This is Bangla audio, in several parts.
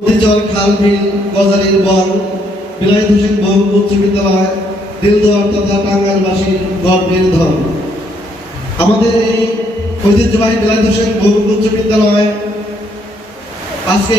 জল, খাল, বিল, গজারির বন বিলায়ত হোসেন বহু উচ্চ বিদ্যালয়, দিলদুয়ার তথা টাঙ্গাইলবাসীর গর্বের ধন আমাদের এই ঐতিহ্যবাহী বিলায়ত হোসেন বহু উচ্চ বিদ্যালয়, আজকে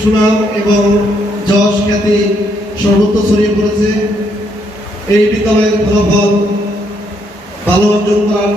সুনাম এবং যশ খ্যাতি সর্বত্র ছড়িয়ে পড়েছে। এই বিদ্যালয়ের ফলাফল ভালো অর্জন করার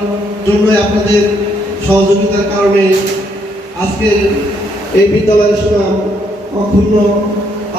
জন্যই আপনাদের সহযোগিতার কারণে আজকের এই বিদ্যালয়ের সুনাম অক্ষুণ্ণ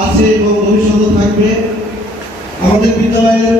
আছে এবং ভবিষ্যতে থাকবে। আমাদের বিদ্যালয়ের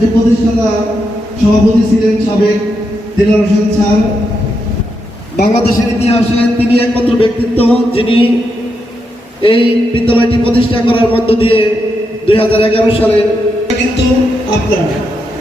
যে প্রতিষ্ঠাতা সভাপতি ছিলেন সাবেক দিলার হোসেন স্যার, বাংলাদেশের ইতিহাসে তিনি একমাত্র ব্যক্তিত্ব যিনি এই বিদ্যালয়টি প্রতিষ্ঠা করার মধ্য দিয়ে দুই সালের কিন্তু আপনার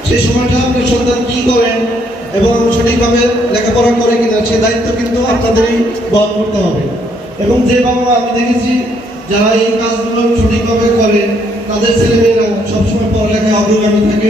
সেই সময়টা আপনার সন্তান কি করেন এবং সঠিকভাবে লেখাপড়া করে কিনা সে দায়িত্ব কিন্তু আপনাদেরই বহন করতে হবে। এবং যে বাবা, আমি দেখেছি যারা এই কাজগুলো সঠিকভাবে করে, তাদের ছেলেমেয়েরা সবসময় পড়ালেখায় অগ্রগামী থাকে।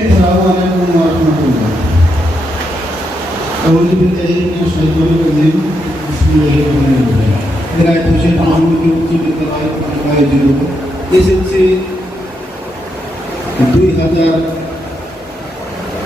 দুই হাজার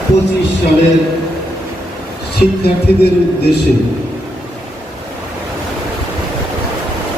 পঁচিশ সালের শিক্ষার্থীদের উদ্দেশ্যে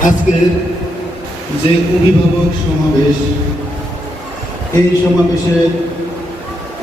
আজকের যে অভিভাবক সমাবেশ, এই সমাবেশে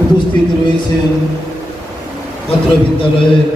উপস্থিত রয়েছেন অত্র বিদ্যালয়ের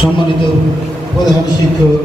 সম্মানিত প্রধান শিক্ষক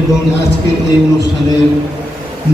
এবং আজকের এই অনুষ্ঠানের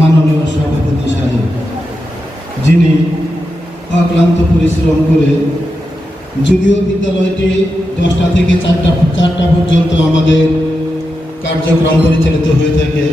মাননীয় সভাপতি সাহেব, যিনি অক্লান্ত পরিশ্রম করে যদিও বিদ্যালয়টি দশটা থেকে চারটা চারটা পর্যন্ত আমাদের কার্যক্রম পরিচালিত হয়ে থাকে।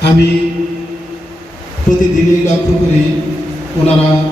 আমি প্রতিদিনই লক্ষ্য করি ওনারা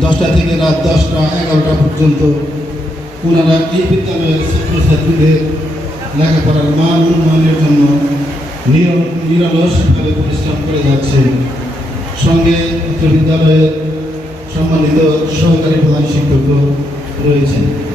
দশটা থেকে রাত দশটা এগারোটা পর্যন্ত ওনারা এই বিদ্যালয়ের ছাত্রছাত্রীদের লেখাপড়ার মান উন্নয়নের জন্য নির- নিরলসভাবে পরিশ্রম করে যাচ্ছে। সঙ্গে উচ্চ বিদ্যালয়ের সম্মানিত সহকারী প্রধান শিক্ষকও রয়েছেন।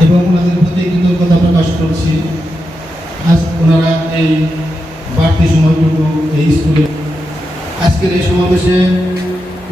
এবং ওনাদের প্রতি কৃতজ্ঞতা প্রকাশ করছি। ওনারা এই বাড়তি সময়টুকু এই স্কুলে আজকের এই সমাবেশে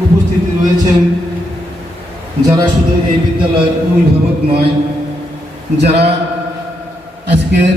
উপস্থিত রয়েছেন যারা শুধু এই বিদ্যালয়ের অভিভাবক নয়, যারা আজকের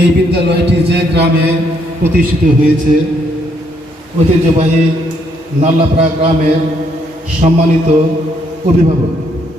এই বিদ্যালয়টি যে গ্রামে প্রতিষ্ঠিত হয়েছে, ঐতিহ্যবাহী নাল্লাপাড়া গ্রামের সম্মানিত অভিভাবক,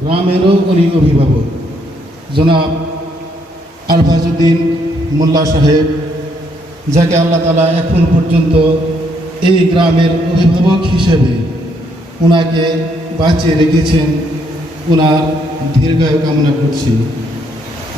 গ্রামেরও উনি অভিভাবক। জনাব আলফাজুদ্দিন মোল্লা সাহেব, যাকে আল্লাহ তালা এখন পর্যন্ত এই গ্রামের অভিভাবক হিসেবে ওনাকে বাঁচিয়ে রেখেছেন ওনার দীর্ঘায়ু কামনা করছি।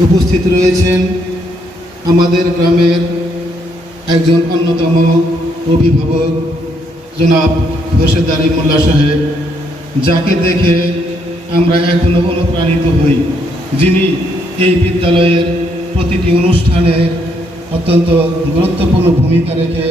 উপস্থিত রয়েছেন আমাদের গ্রামের একজন অন্যতম অভিভাবক, জনাব হোসেদারি মোল্লা সাহেব, যাকে দেখে আমরা এখনও অনুপ্রাণিত হই। যিনি এই বিদ্যালয়ের প্রতিটি অনুষ্ঠানে অত্যন্ত গুরুত্বপূর্ণ ভূমিকা রেখে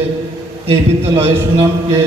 এই বিদ্যালয়ের সুনামকে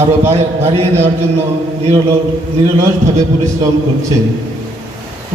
আরও বাড়িয়ে দেওয়ার জন্য নিরল, নিরলসভাবে পরিশ্রম করছেন।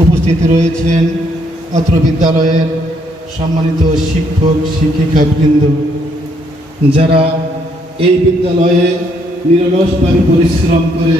উপস্থিত রয়েছেন অত্র বিদ্যালয়ের সম্মানিত শিক্ষক শিক্ষিকাবৃন্দ যারা এই বিদ্যালয়ে নিরলসভাবে পরিশ্রম করে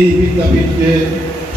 এই বিদ্যাপীঠকে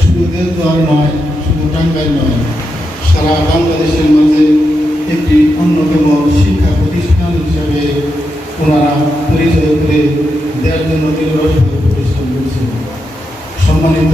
শুধু দেওয়ার নয়, শুধু টাঙ্গাইল নয় সারা বাংলাদেশের মাঝে একটি অন্যতম শিক্ষা প্রতিষ্ঠান হিসাবে ওনারা পরিচয় করে দেওয়ার জন্য পরিশ্রম করছেন। সম্মানিত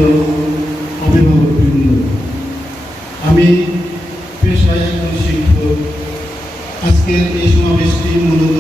অভিভাবকবৃন্দ, আমি পেশায় একজন শিক্ষক। আজকের এই সমাবেশটি মূলত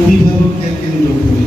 অভিভাবকদের কেন্দ্র করে।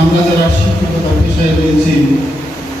আমরা যারা শিক্ষকতা পেশায় রয়েছি,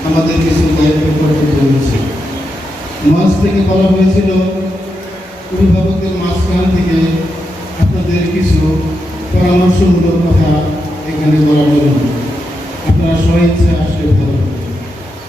আমাদের কিছু দায়িত্ব কর্তব্য রয়েছে। মাঝ থেকে বলা হয়েছিল, অভিভাবকদের মাঝখান থেকে আপনাদের কিছু পরামর্শমূলক কথা এখানে বলার জন্য আপনারা স্বইচ্ছা আসলে ভালো।